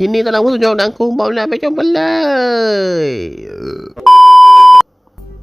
ยินดีต้อนรับผู้ชมหนังคุงบอมแล้วไปชมกันเลย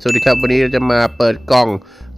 สวัสดีครับวันนี้เราจะมาเปิดกล่อง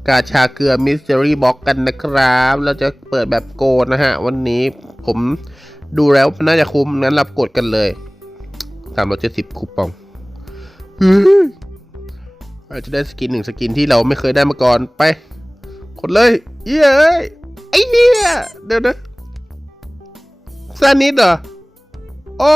กาชาเกลือมิส t ต r y Box กันนะครับ เราจะเปิดแบบโกนนะฮะ วันนี้ผมดูแล้วน่าจะคุ้มนั้นรับกดกันเลยสามร้อยเจ็ดสิบคูปอง อาจจะได้สกินหนึ่งสกินที่เราไม่เคยได้มาก่อนไปกดเลยเย้ยไอ้เนี่ยเดี๋ยวนะซานิดเหรอโอ้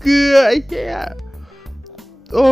เกลือไอ้เหี้ยโอ้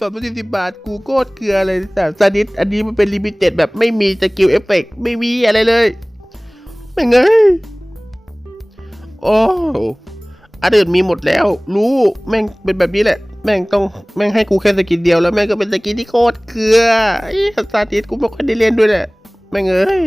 สามร้อยสิบบาท กูโคตรเกลือเลยแต่ซานิดอันนี้มันเป็นลิมิเต็ดแบบไม่มีสกิลเอฟเฟกไม่มีอะไรเลยไม่ไงโอ้อันอื่นมีหมดแล้ว รู้แม่งเป็นแบบนี้แหละ แม่งต้องแม่งให้กูแค่สกินเดียวแล้วแม่งก็เป็นสกินที่โคตรเกลือไอ้ซานิดกูไม่ค่อยได้เล่นด้วยแหละแม่งเอ้ย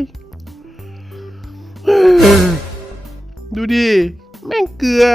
ดูดิแม่งเกลือ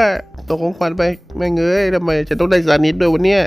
ตกของขวัญไปแม่งเอ้ยทำไมฉันต้องได้ซานิดด้วยวันเนี้ย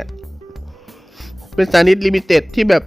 เป็นซานิดลิมิเต็ดที่แบบ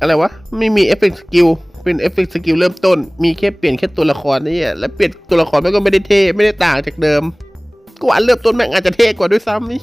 อะไรวะไม่มีเอฟเฟกต์สกิลเป็นเอฟเฟกต์สกิลเริ่มต้น มีแค่เปลี่ยนแค่ตัวละครนี่แล้วเปลี่ยนตัวละครมันก็ไม่ได้เท่ไม่ได้ต่างจากเดิมกูอันเริ่มต้นแม่งอาจจะเท่กว่าด้วยซ้ำนี่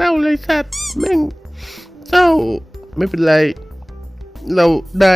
เศร้าเลยสัตว์แม่งเศร้าไม่เป็นไร เราได้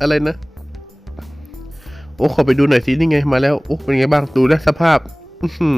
อะไรนะ โอ้ขอไปดูหน่อยสินี่ไงมาแล้วโอ้เป็นไงบ้างดูนะสภาพ อื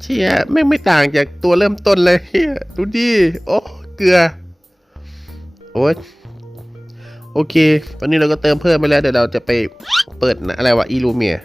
เชี่ยแม่งไม่ต่างจากตัวเริ่มต้นเลยเฮียดูดิโอ้เกลือ โอ้ยโอเค ตอนนี้เราก็เติมเพิ่มไปแล้ว เดี๋ยวเราจะไปเปิดนะอะไรวะอีลูเมีย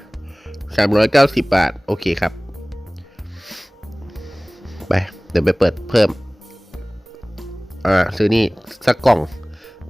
สามร้อยเก้าสิบบาท โอเคครับ ไป เดี๋ยวไปเปิดเพิ่ม อ่า ซื้อนี่สักกล่อง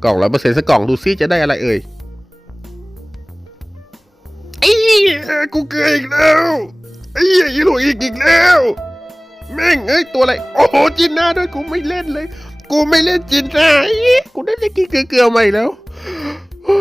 กล่องร้อยเปอร์เซ็นต์สักกล่องดูซิจะได้อะไรเอ่ยไอ้กูเกยอีกแล้วไอ้เหี้ยอีโรอีกอีกแล้ว แม่งเอ้ยตัวอะไร โอ้โหจินหน้าด้วยกูไม่เล่นเลย กูไม่เล่นจินหน้าอี๋กูได้จะกินเกลือใหม่แล้วโอ้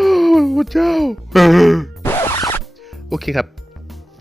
เจ้า โอเคครับ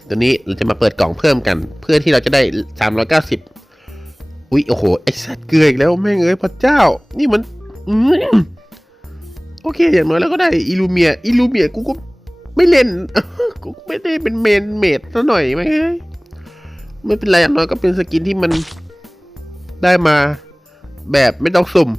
ตัวนี้เราจะมาเปิดกล่องเพิ่มกัน เพื่อที่เราจะได้ 390 อุ๊ยโอ้โหไอ้สัตว์เกลืออีกแล้วแม่งเอ้ยพระเจ้า นี่มันอืมโอเค อย่างน้อยแล้วก็ได้อิลูเมียอิลูเมียกูก็ไม่เล่นกูไม่ได้เป็นเมนเมดซะหน่อยไหมเอ้ยไม่เป็นไรอย่างน้อยก็เป็นสกินที่มันได้มาแบบไม่ต้องสุ่ม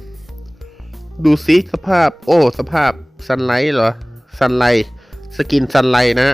ดูซิสภาพ โอ้ สภาพซันไลท์เหรอซันไลท์สกินซันไลท์นะ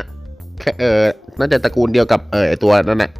แค่เออน่าจะตระกูลเดียวกับเออไอตัวนั่นแหละ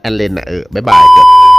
แอนเลนอะเออบายบายเกิด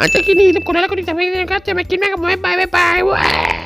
อาจจะกินนี่รีบกดไลค์แล้วก็ติดตามให้ด้วยนะครับจะไปกินแม่กับผมบายบายบายบายเว้ย